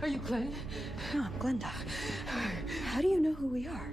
Are you Glen? No, I'm Glenda. How do you know who we are?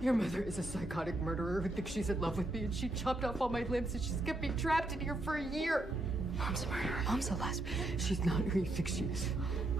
Your mother is a psychotic murderer who thinks she's in love with me, and she chopped off all my limbs, and she's kept me trapped in here for a year. Mom's a murderer. Mom's a lesbian. She's not who you think she is.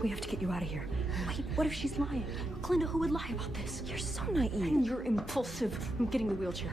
We have to get you out of here. Wait, what if she's lying? Glenda, who would lie about this? You're so naive. And you're impulsive. I'm getting the wheelchair.